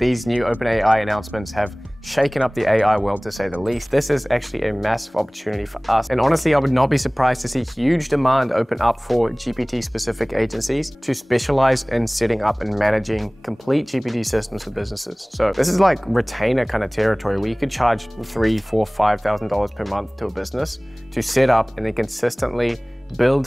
These new OpenAI announcements have shaken up the AI world to say the least. This is actually a massive opportunity for us. And honestly, I would not be surprised to see huge demand open up for GPT specific agencies to specialize in setting up and managing complete GPT systems for businesses. So this is like retainer kind of territory where you could charge three, four, five thousand dollars per month to a business to set up and then consistently build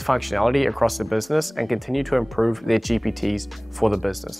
functionality across the business and continue to improve their GPTs for the business.